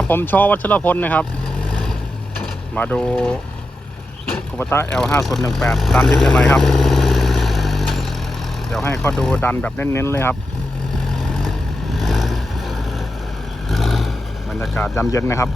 ครับ ผมชอวัชรพลนะครับ มาดูกุปตะ L5018 ดันที่เป็นไรครับ เดี๋ยวให้เขาดูดันแบบเน้นๆเลยครับบรรยากาศยามเย็นนะครับ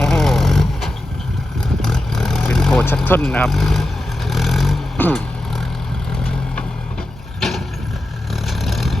โอ้โหเป็นโคชัตเทิลนะครับ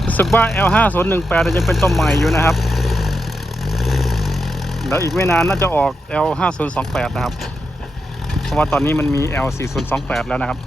รู้สึกว่า L5018 ยังเป็นตัวใหม่อยู่นะครับ แล้วอีกไม่นานน่าจะออก L5028 นะครับ เพราะว่าตอนนี้มันมี L4028 แล้วนะครับ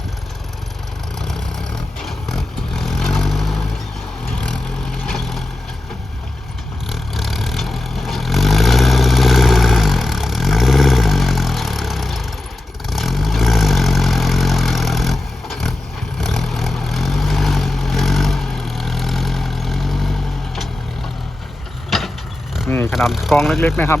นี่ขนาดกองเล็กๆนะครับ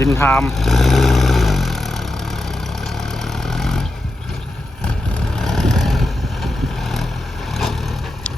ดินทาม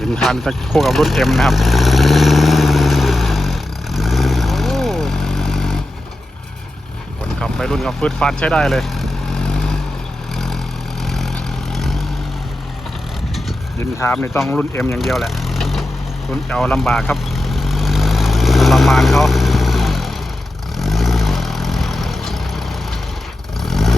ดินทามจะคู่กับรุ่น M นะครับคนขับไปรุ่นกับฟืดฟัดใช้ได้เลย ดินทามนี่ต้องรุ่น M อย่างเดียวแหละรุ่น L ลำบากครับทรมานเขา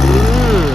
อื้อ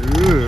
อื้อ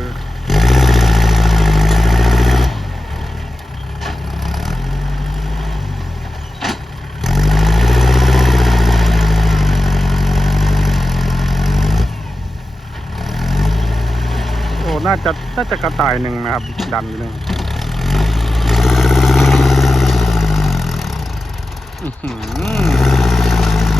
โอ้ น่าจะน่าจะกระต่ายหนึ่งนะครับดันอยู่หนึ่ง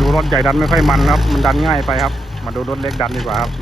ดูรถใหญ่ดันไม่ค่อยมันครับ มันดันง่ายไปครับ มาดูรถเล็กดันดีกว่าครับ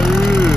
อื้อ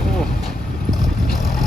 โอ้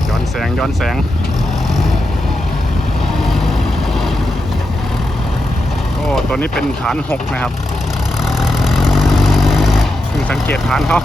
ย้อนแสง ย้อนแสง นนี้เป็นฐานหกนะครับเพิ่งสังเกตฐานเขา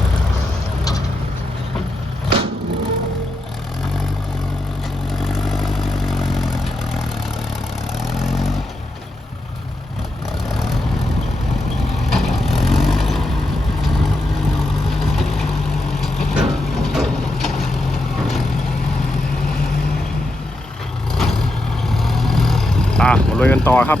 มาลุยกันต่อครับ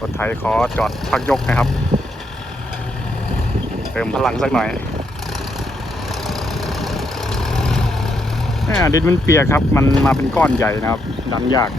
รถไถขอจอดพักยกนะครับ เติมพลังสักหน่อยแหม่ดินมันเปียกครับ มันมาเป็นก้อนใหญ่นะครับดันยาก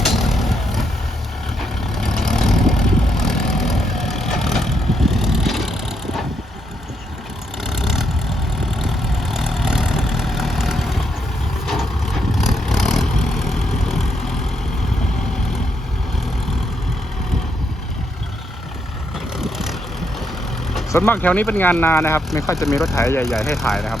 ส่วนมากแถวนี้เป็นงานนานะครับ ไม่ค่อยจะมีรถไถใหญ่ ๆ ให้ถ่ายนะครับ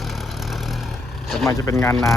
ส่วนมากจะเป็นงานนา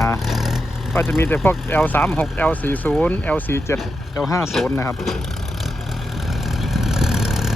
ก็จะมีแต่พวก L36 L40 L47 L50 นะครับ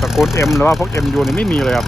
ตระกูล M หรือว่าพวก MU นี่ไม่มีเลยครับ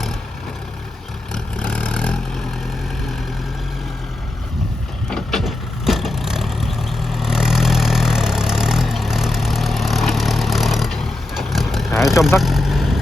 ให้ชมสัก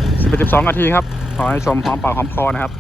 11 12นาทีครับ ขอให้ชมหอมปากหอมคอนะครับ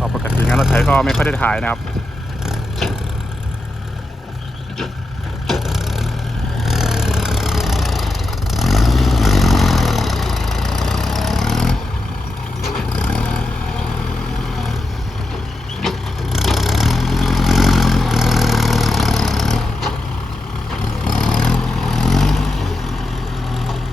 ต่อปกติงั้นเรถไถก็ไม่ค่อยได้ถ่ายนะครับ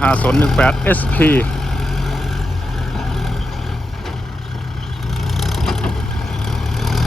5 0 1 8 SP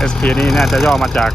SP นี่น่าจะย่อมาจาก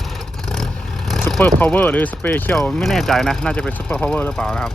Super Power หรือ Special ไม่แน่ใจนะ น่าจะเป็น Super Power หรือเปล่านะครับ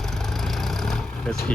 SP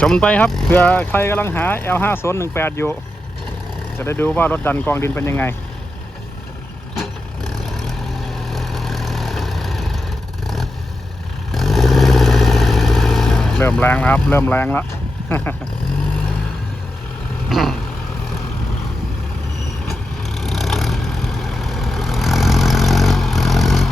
ชมไปครับเผื่อใครกำลังหา L 5 0 1 8อยู่ จะได้ดูว่ารถดันกองดินเป็นยังไง เริ่มแรงแล้วครับ เริ่มแรงแล้ว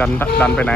ดันดันไปไหน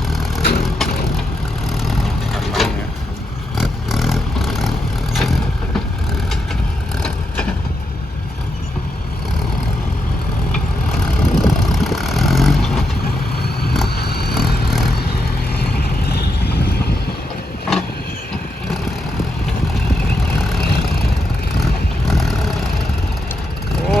โอ้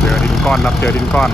เจอดินก้อนครับเจอดินก้อน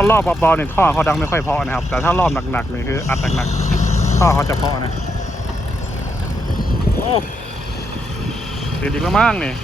ก็รอบเบาๆเนี่ยท่อเขาดังไม่ค่อยเพอนะครับ แต่ถ้ารอบหนักๆเนี่ยคืออัดหนักๆท่อเขาจะเพอนะโอ้ติดอีกแล้วมั้งนี่ย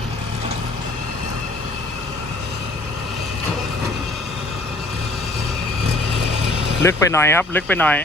ลึกไปหน่อยครับ ลึกไปหน่อย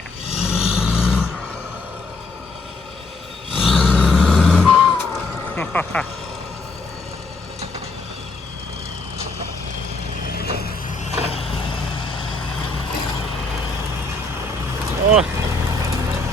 โอ้ย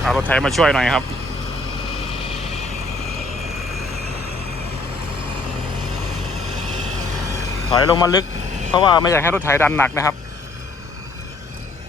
เอารถไถมาช่วยหน่อยครับ ถอยลงมาลึก เพราะว่าไม่อยากให้รถไถดันหนักนะครับ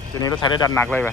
ทีนี้รถไถได้ดันหนักเลยไป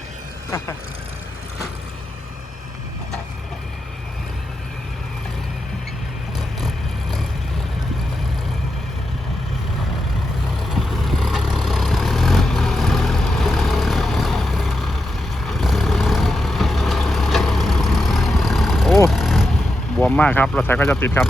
วมมากครับรถไถก็จะติดครับ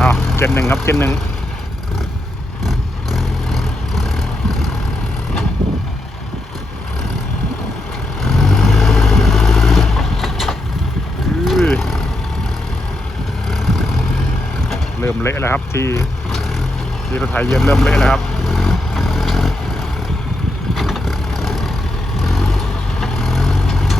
อ้าวเจนหนึ่งครับเจนหนึ่งเริ่มเละแล้วครับ ที่ที่รถไถเยือนเริ่มเละแล้วครับ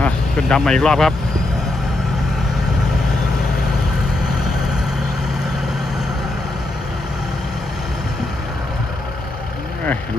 อะขึ้ นดำมาอีกรอบครับ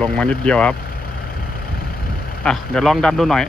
ลงมานิดเดียวครับ อะ เดี๋ยวลองดันดูหน่อย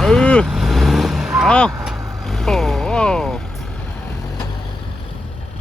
เออเอาโอ้โห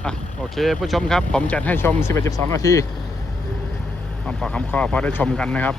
อะโอเค ผู้ชมครับ ผมจัดให้ชม 11.2 นาทีความปากคำข้อพอได้ชมกันนะครับ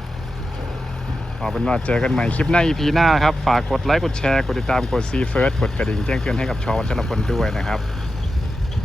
เอาเป็นว่าเจอกันใหม่คลิปหน้า EP หน้าครับ ฝากกดไลค์กดแชร์กดติดตามกดซีเฟิร์สกดกระดิ่งแจ้งเตือนให้กับชอวัชรพลด้วยนะครับ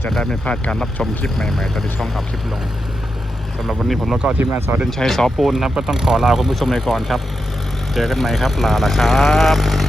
จะได้ไม่พลาดการรับชมคลิปใหม่ๆตอนที่ช่องอัพคลิปลงสำหรับวันนี้ผมแล้วก็ทีมงานสอเดินชัยสอปูนครับก็ต้องขอลาคุณผู้ชมไปก่อนครับ เจอกันใหม่ครับลาละครับ